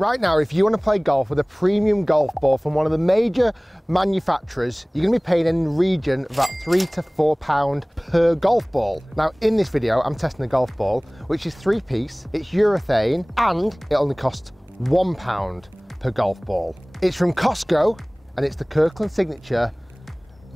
Right now, if you want to play golf with a premium golf ball from one of the major manufacturers, you're going to be paying in the region of about three to four pound per golf ball. Now, in this video, I'm testing the golf ball, which is three piece, it's urethane, and it only costs one pound per golf ball. It's from Costco, and it's the Kirkland Signature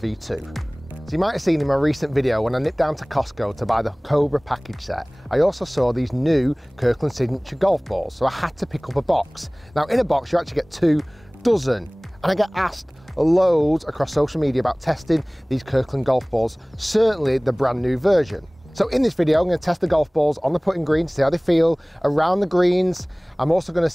V2. So you might have seen in my recent video when I nipped down to Costco to buy the Cobra package set, I also saw these new Kirkland Signature golf balls, so I had to pick up a box. Now in a box you actually get two dozen, and I get asked loads across social media about testing these Kirkland golf balls, certainly the brand new version. So in this video, I'm going to test the golf balls on the putting green, see how they feel around the greens. I'm also going to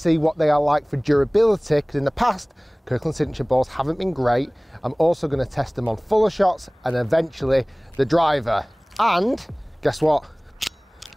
see what they are like for durability, because in the past, Kirkland Signature balls haven't been great. I'm also going to test them on fuller shots and eventually the driver. And guess what?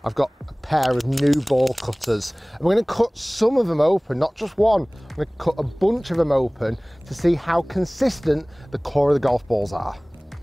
I've got a pair of new ball cutters. I'm going to cut some of them open, not just one. I'm going to cut a bunch of them open to see how consistent the core of the golf balls are.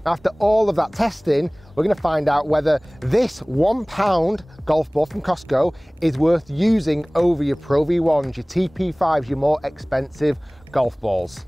After all of that testing, we're going to find out whether this one pound golf ball from Costco is worth using over your Pro V1s, your TP5s, your more expensive golf balls.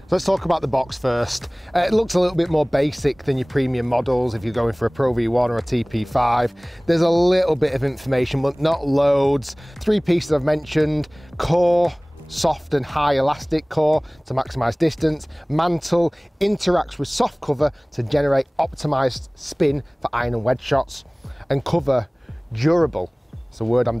So let's talk about the box first. Uh, it looks a little bit more basic than your premium models if you're going for a Pro V1 or a TP5. There's a little bit of information, but not loads. Three pieces I've mentioned, core, soft and high elastic core to maximize distance. Mantle interacts with soft cover to generate optimized spin for iron and wedge shots. And cover durable it's a word I'm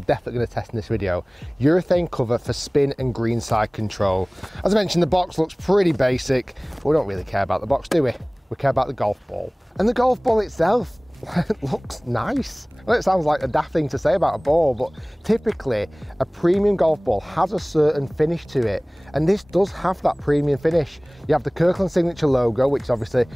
definitely going to test in this video. Urethane cover for spin and green side control. As I mentioned, the box looks pretty basic, but we don't really care about the box, do we? We care about the golf ball. And the golf ball itself looks nice. Well, it sounds like a daft thing to say about a ball, but typically a premium golf ball has a certain finish to it. And this does have that premium finish. You have the Kirkland Signature logo, which is obviously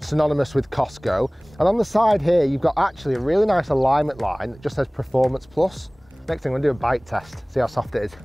synonymous with Costco. And on the side here, you've got actually a really nice alignment line that just says Performance Plus. Next thing, I'm gonna do a bite test, see how soft it is.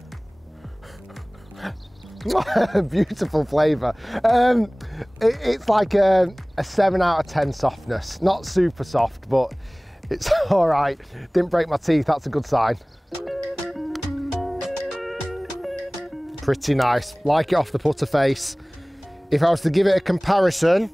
beautiful flavour. Um, it, it's like a, a, 7 out of 10 softness. Not super soft, but it's all right. Didn't break my teeth, that's a good sign. Pretty nice. Like it off the putter face. If I was to give it a comparison,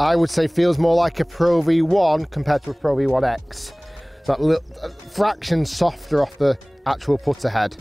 I would say feels more like a Pro V1 compared to a Pro V1X. So that little fraction softer off the actual putter head.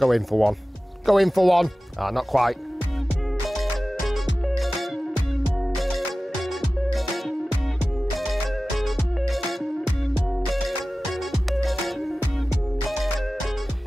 Go in for one. Go in for one. Ah, not quite.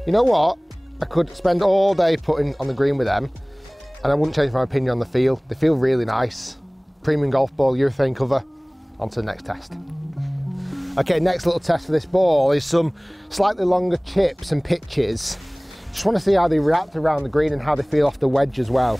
You know what? I could spend all day putting on the green with them and I wouldn't change my opinion on the feel. They feel really nice. Premium golf ball, urethane cover. On to the next test. Okay, next little test for this ball is some slightly longer chips and pitches. Just want to see how they react around the green and how they feel off the wedge as well.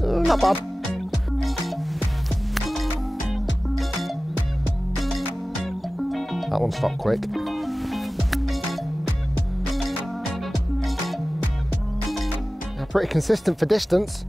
Mm, not bad. That one stopped quick. Pretty consistent for distance.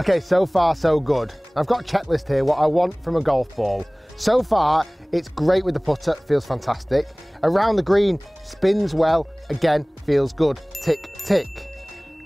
Okay, so far so good. I've got a checklist here, what I want from a golf ball. So far, it's great with the putter, feels fantastic. Around the green, spins well, again, feels good, tick, tick.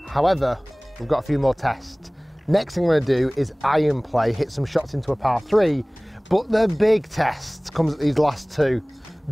However, we've got a few more tests. Next thing I'm gonna do is iron play, hit some shots into a par three, but the big test comes at these last two.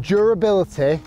Durability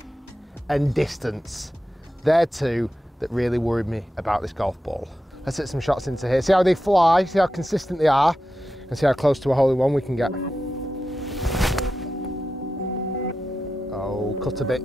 and distance. They're two that really worried me about this golf ball. Let's hit some shots into here. See how they fly, see how consistent they are, and see how close to a hole in one we can get. Oh, cut a bit.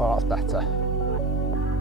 Oh, that's better.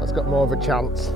That's got more of a chance.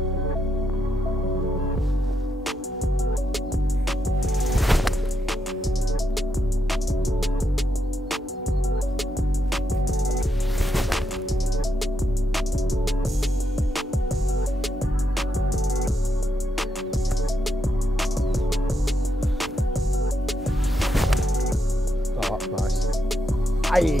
Aye,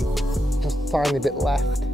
just tiny bit left.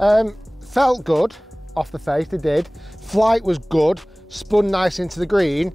Um, felt good off the face, it did. Flight was good, spun nice into the green.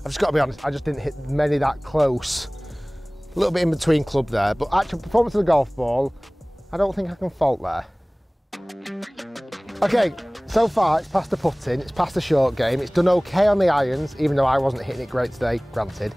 I've just got to be honest, I just didn't hit many that close. A little bit in between club there, but actual performance of the golf ball, I don't think I can fault there. Okay, so far it's passed the putting, it's passed the short game, it's done okay on the irons, even though I wasn't hitting it great today, granted.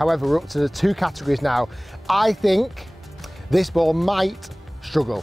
However, we're up to the two categories now. I think this ball might struggle.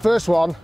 First one,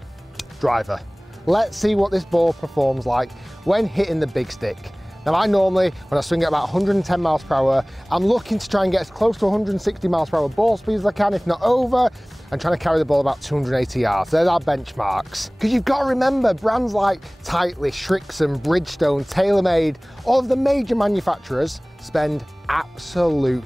driver. Let's see what this ball performs like when hitting the big stick. Now I normally, when I swing at about 110 miles per hour, I'm looking to try and get as close to 160 miles per hour ball speed as I can, if not over, and trying to carry the ball about 280 yards. They're our benchmarks. Because you've got to remember, brands like Titleist, Srixon, Bridgestone, TaylorMade, all of the major manufacturers spend absolute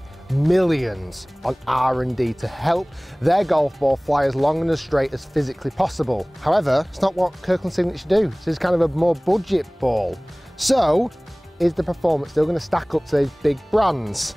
millions on R&D to help their golf ball fly as long and as straight as physically possible. However, it's not what Kirkland Signature do. This is kind of a more budget ball. So, is the performance still going to stack up to these big brands?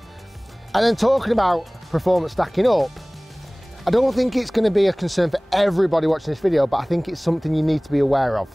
And then talking about performance stacking up, I don't think it's going to be a concern for everybody watching this video, but I think it's something you need to be aware of.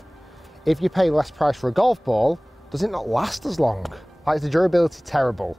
If you pay less price for a golf ball, does it not last as long? Like, is the durability terrible?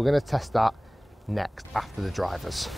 We're going to test that next after the drivers.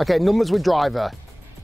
Okay, numbers with driver.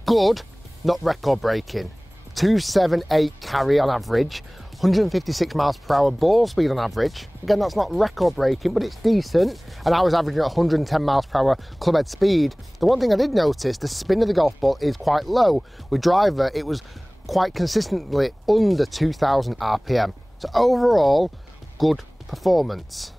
Good, not record breaking. 278 carry on average, 156 miles per hour ball speed on average. Again, that's not record breaking, but it's decent. And I was averaging at 110 miles per hour club head speed. The one thing I did notice, the spin of the golf ball is quite low. With driver, it was quite consistently under 2000 RPM. So overall, good performance.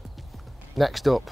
Next up,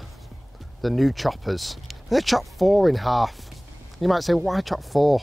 the new choppers. They chop four in half. You might say, why chop four?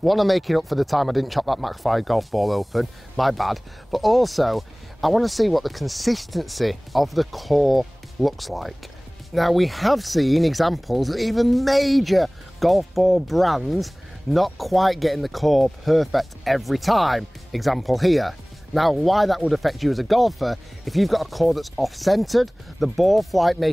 One, I'm making up for the time I didn't chop that Mach 5 golf ball open, my bad. But also, I want to see what the consistency of the core looks like. Now, we have seen examples of even major golf ball brands not quite getting the core perfect every time. Example here. Now, why that would affect you as a golfer, if you've got a core that's off-centered, the ball flight may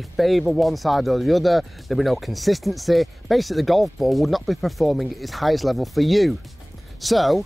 favor one side or the other, there'll be no consistency. Basically, the golf ball would not be performing at its highest level for you. So,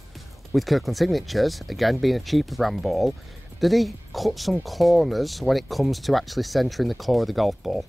with Kirkland Signatures, again, being a cheaper brand ball, did he cut some corners when it comes to actually centering the core of the golf ball?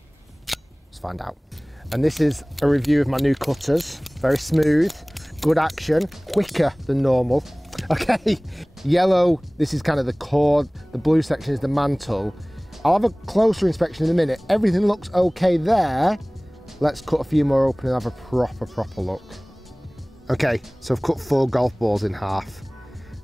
Let's find out. And this is a review of my new cutters. Very smooth, good action, quicker than normal. Okay, yellow, this is kind of the core, the blue section is the mantle. I'll have a closer inspection in a minute. Everything looks okay there. Let's cut a few more open and have a proper, proper look. Okay, so I've cut four golf balls in half.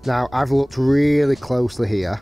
Now, I've looked really closely here.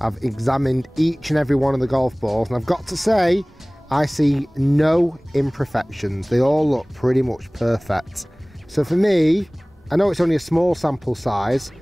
I've examined each and every one of the golf balls, and I've got to say, I see no imperfections. They all look pretty much perfect. So for me, I know it's only a small sample size,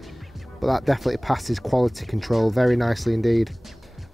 but that definitely passes quality control very nicely indeed.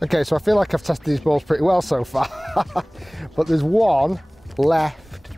Okay, so I feel like I've tested these balls pretty well so far, but there's one left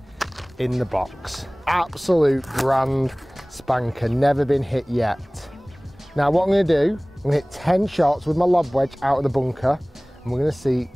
in the box. Absolute brand spanker, never been hit yet. Now what I'm gonna do, I'm gonna hit 10 shots with my lob wedge out of the bunker, and we're gonna see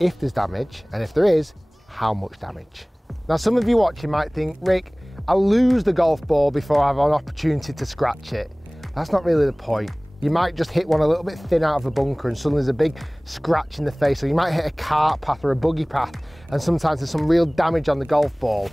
if there's damage, and if there is, how much damage. Now some of you watching might think, Rick, I'll lose the golf ball before I have an opportunity to scratch it. That's not really the point. You might just hit one a little bit thin out of a bunker and suddenly there's a big scratch in the face, or you might hit a cart path or a buggy path, and sometimes there's some real damage on the golf ball.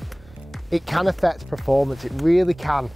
It can affect performance, it really can.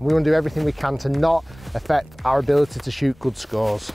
We want to do everything we can to not affect our ability to shoot good scores.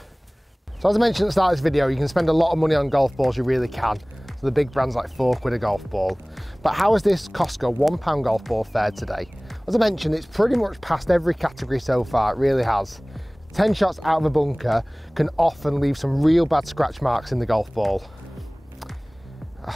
So as I mentioned at the start of this video, you can spend a lot of money on golf balls, you really can. So the big brands like four quid a golf ball. But how has this Costco one pound golf ball fared today? As I mentioned, it's pretty much passed every category so far, it really has. 10 shots out of a bunker can often leave some real bad scratch marks in the golf ball.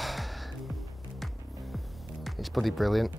It's bloody brilliant.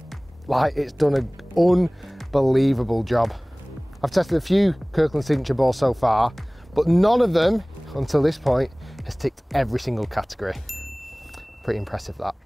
Like, it's done an unbelievable job. I've tested a few Kirkland signature balls so far, but none of them, until this point, has ticked every single category. Pretty impressive that.